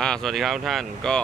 อ่าสวัสดีครับทุกท่านก็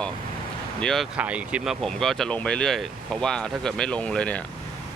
เดี๋ยวขายคลิปมาผมก็จะลงไปเรื่อย เพราะว่าถ้าเกิดไม่ลงเลยเนี่ย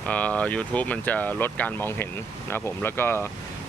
เอ่อ YouTube มันจะลดการมองเห็นนะครับผมแล้วก็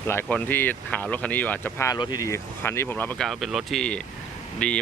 หลายคนที่หารถคันนี้อยู่อาจจะพลาดรถที่ดี คันนี้ผมรับประกันว่าเป็นรถที่ดี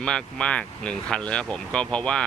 มากๆหนึ่งคันเลยนะครับผมก็เพราะว่า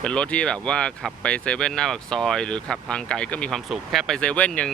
เป็นรถที่แบบว่าขับไปเซเว่นหน้าปากซอย หรือขับทางไกลก็มีความสุขแค่ไปเซเว่นยัง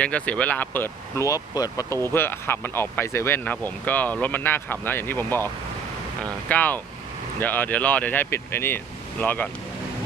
ยังจะเสียเวลาเปิดรั้วเปิดประตูเพื่อขับมันออกไปเซเว่นนะครับผมก็รถมันน่าขับนะอย่างที่ผมบอก อ่าเก้าเดี๋ยวเออเดี๋ยวรอเดี๋ยวให้ปิดไอ้นี่รอก่อน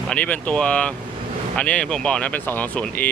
อันนี้เป็นตัวอันนี้อย่างที่ผมบอกนะเป็น 220e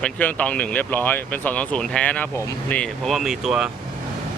เป็นเครื่องตองหนึ่งเรียบร้อยเป็น 220 แท้นะครับผมนี่เพราะว่ามีตัว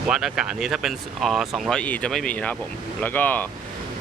วัดอากาศนี้ถ้าเป็นอ่อ 200e จะไม่มีนะครับผม แล้วก็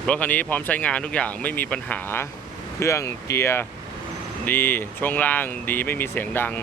รถคันนี้พร้อมใช้งานทุกอย่างไม่มีปัญหาเครื่องเกียร์ดีช่วงล่างดีไม่มีเสียงดัง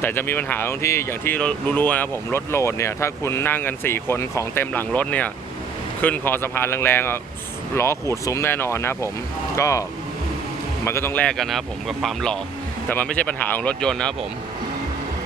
แต่จะมีปัญหาตรงที่อย่างที่รู้ๆนะครับผมรถโหลดเนี่ยถ้าคุณนั่งกัน 4 คนของเต็มหลังรถเนี่ย ขึ้นคอสะพานแรงๆอะล้อขูดซุ้มแน่นอนนะผมก็มันก็ต้องแลกกันนะผมกับความหล่อแต่มันไม่ใช่ปัญหาของรถยนต์นะผม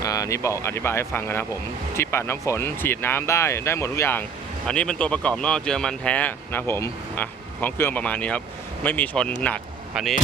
อ่านี่บอกอธิบายให้ฟังกันนะผมที่ปัดน้ำฝนฉีดน้ำได้ได้หมดทุกอย่าง อันนี้เป็นตัวประกอบนอกเยอรมันแท้นะผมอะของเครื่องประมาณนี้ครับไม่มีชนหนักคันนี้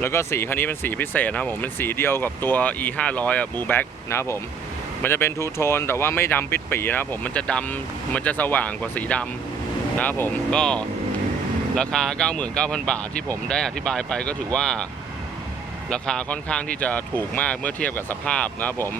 แล้วก็สีคันนี้เป็นสีพิเศษนะครับผมเป็นสีเดียวกับตัว e 5 0 0อะบูแบ็กนะครับผมมันจะเป็นทูโทนแต่ว่าไม่ดำปิดปีนะครับผมมันจะดำมันจะสว่างกว่าสีดำ นะครับผมก็ราคา 99,000 บาทที่ผมได้อธิบายไปก็ถือว่า ราคาค่อนข้างที่จะถูกมากเมื่อเทียบกับสภาพนะครับผม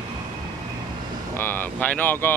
ภายนอกก็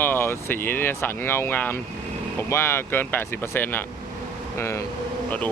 สีเนี่ยสันเงางาม ผมว่าเกิน 80%อะเออเราดู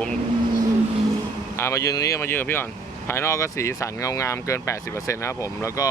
อ่ามายืนตรงนี้มายืนกับพี่ก่อน ภายนอกก็สีสันเงางามเกิน 80%นะครับผม แล้วก็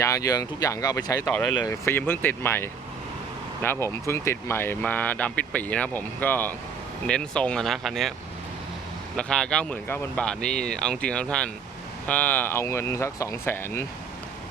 ยางเยิงทุกอย่างก็เอาไปใช้ต่อได้เลย ฟิล์มเพิ่งติดใหม่ นะครับผมเพิ่งติดใหม่มาดำปิดปีนะครับผมก็เน้นทรงอะนะคันนี้ราคา 99,000 บาทนี่เอาจริงครับท่าน ถ้าเอาเงินสัก 2 0 0แสน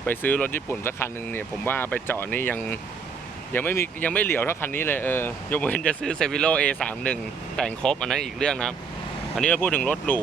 ไปซื้อรถญี่ปุ่นสักคันหนึ่งเนี่ยผมว่าไปจอดนี่ยังยังไม่มียังไม่เหลียวเท่าคันนี้เลยเออยกเว้นจะซื้อเซฟิโล A31 แต่งครบอันนั้นอีกเรื่องนะครับ อันนี้เราพูดถึงรถหรู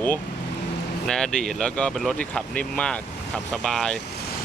ในอดีตแล้วก็เป็นรถที่ขับนิ่มมากขับสบาย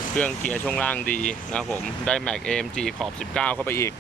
เครื่องเกียร์ช่วงล่างดีนะครับผมได้ Mac AMG ขอบ 19 เข้าไปอีก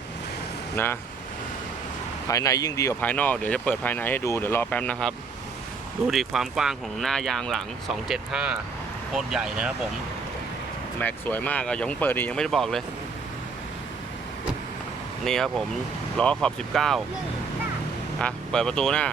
นะ ภายในยิ่งดีกว่าภายนอก เดี๋ยวจะเปิดภายในให้ดู เดี๋ยวรอแป๊บนะครับ ดูดีความกว้างของหน้ายางหลัง 275โคตรใหญ่นะครับผม แม็กสวยมากอะอย่าเพิ่งเปิดดิยังไม่ได้บอกเลย นี่ครับผม ล้อขอบ 19อะ เปิดประตูหน้า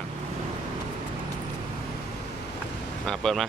อะ เปิดมา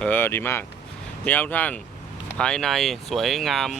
เออ ดีมากนี่ครับท่าน ภายในสวยงาม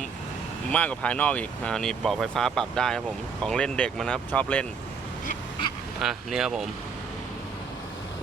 มากกว่าภายนอกอีกอ่านี่เบอกไฟฟ้าปรับได้ครับผมของเล่นเด็กมันนะครับชอบเล่นอะนี่ครับผม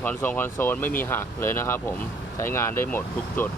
คอนโซลคอนโซลไม่มีหักเลยนะครับผมใช้งานได้หมดทุกจุด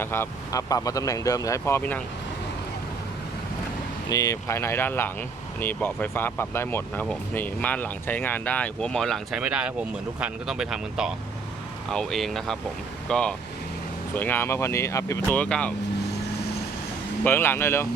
นะครับอะปรับมาตำแหน่งเดิมเดี๋ยวให้พ่อพี่นั่ง นี่ภายในด้านหลังนี่เบาะไฟฟ้าปรับได้หมดนะครับผมนี่ม่านหลังใช้งานได้ หัวหมอนหลังใช้ไม่ได้ครับผมเหมือนทุกคันก็ต้องไปทำกันต่อเอาเองนะครับผมก็สวยงามมากคันนี้อะปิดประตูก็เก้าเปิดหลังหน่อยเร็ว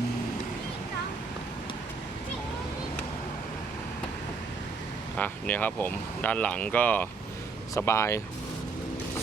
อะเนี่ยครับผมด้านหลังก็สบาย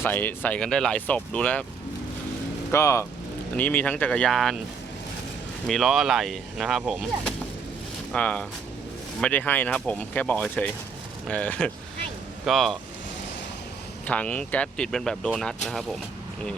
ใส่ใส่กันได้หลายศพดูแล้ว ก็อันนี้มีทั้งจักรยาน มีล้ออะไหล่นะครับผมอ่าไม่ได้ให้นะครับผมแค่บอกเฉยๆเออก็ถังแก๊สติดเป็นแบบโดนัทนะครับผมนี่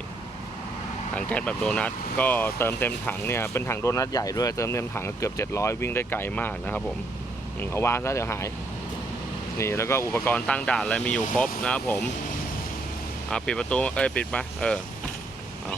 ถังแก๊สแบบโดนัทก็เติมเต็มถังเนี่ยเป็นถังโดนัทใหญ่ด้วยเติมเต็มถังเกือบ700วิ่งได้ไกลมากนะครับผมอืมเอาวางซะเดี๋ยวหาย นี่แล้วก็อุปกรณ์ตั้งด่านอะไรมีอยู่ครบนะครับผมเอาปิดประตูเอ้ยปิดมาเออเอา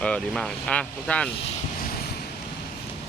เออดีมากอะทุกท่าน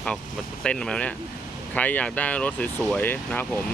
เอามันเต้นทำไมเนี่ยใครอยากได้รถสวยๆนะครับผม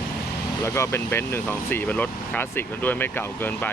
แล้วก็เป็นเบนซ์หนึ่งสองสี่เป็นรถคลาสสิกแล้วด้วยไม่เก่าเกินไป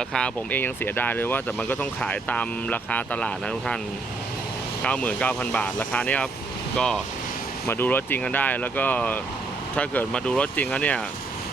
ราคาผมเองยังเสียดายเลยว่าแต่มันก็ต้องขายตามราคาตลาดนะทุกท่าน 99,000 บาท ราคานี้ครับก็มาดูรถจริงกันได้ แล้วก็ ถ้าเกิดมาดูรถจริงแล้วเนี่ย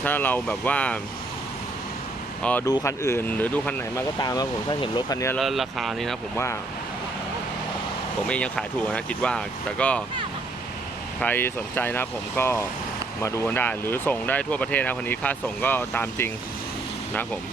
ถ้าเราแบบว่าออดูคันอื่น หรือดูคันไหนมาก็ตามครับผมถ้าเห็นรถคันนี้แล้วราคานี้นะผมว่า ผมเองยังขายถูกนะคิดว่า แต่ก็ใครสนใจนะผมก็มาดูได้ หรือส่งได้ทั่วประเทศนะคันนี้ค่าส่งก็ตามจริงนะผม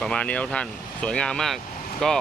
ประมาณนี้ครับท่านสวยงามมากก็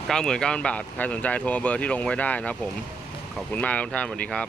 99,000บาท ใครสนใจโทรเบอร์ที่ลงไว้ได้นะผม ขอบคุณมากครับท่านสวัสดีครับ